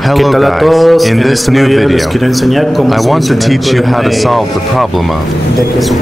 Hello guys, in this new video les video, quiero enseñar cómo I want to teach you how to solve the problem of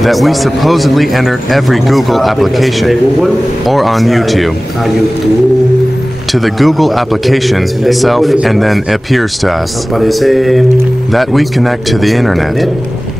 that we supposedly enter every Google application or on YouTube. to the Google application itself and then appears to us. that we connect to the internet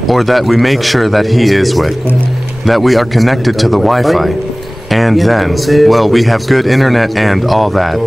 or that we make sure that he is with, that we are connected to the Wi-Fi, and then, well, we have good internet and all that.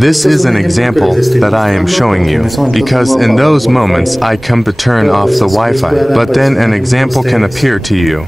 This is an example that I am showing you, because in those moments I come to turn off the Wi-Fi, but then an example can appear to you.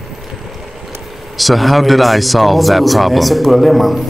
So how did I solve that ¿Cómo solucioné ese problem?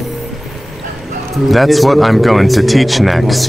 That's what I'm going to teach next.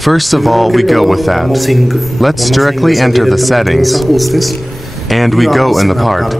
First of all, we go with that. Vamos a ing- Let's directly enter the directamente en los settings, and we go in the part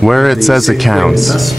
where it says accounts,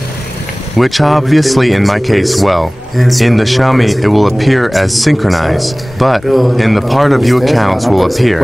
which obviously in my case, well, in the Xiaomi it will appear as synchronized, but in the part of you accounts will appear.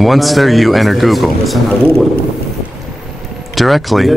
Once there you enter Google. Directly,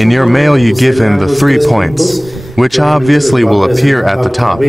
in your mail you give him the three points, which obviously will appear at the top.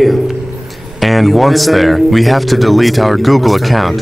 And once there, we have to delete our Google account.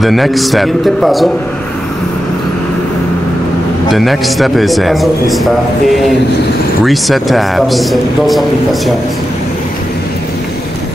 The next step, the next step is in reset apps.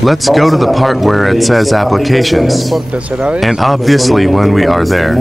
Let's go to the part where it says applications. And obviously when we are there,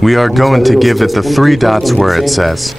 we are going to give it the three dots where it says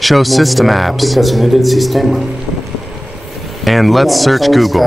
show system apps and let's search Google.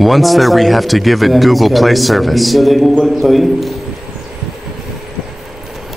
Once there we have to give it Google Play service. Servicio de Google Play.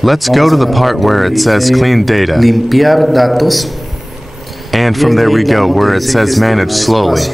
Let's go to the part where it says clean data Limpiar datos. and from there we go where it says manage slowly.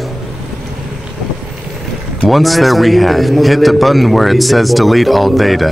Once there we have hit the button where it says delete all data.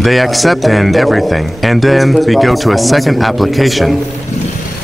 They accept and everything and then we go to a second application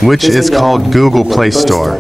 which is called Google Play Store.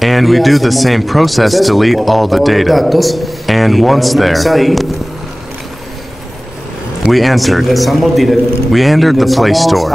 And we do the same process delete all the data. And once there, we entered. We entered the Play Store.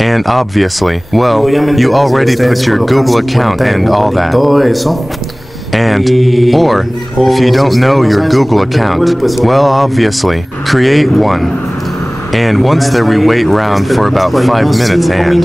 And obviously, well, you already put your Google account and all that. And, or, if you don't know your Google account, well, obviously, create one. And once there we wait around for about five minutes and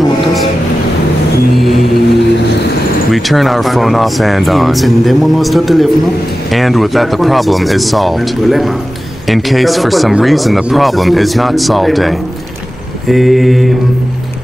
we turn our phone off and on. encendemos nuestro teléfono. And with that the problem is solved. In case for some reason the problem is not solved, eh? Eh,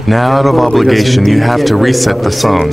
Now out of obligation you have to reset the phone.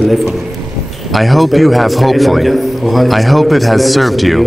I hope you have hopefully. I hope it has served you.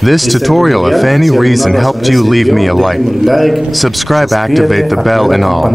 This tutorial, if any reason helped you, leave me a like. Subscribe, activate the bell and all.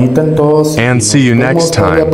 And see you next time.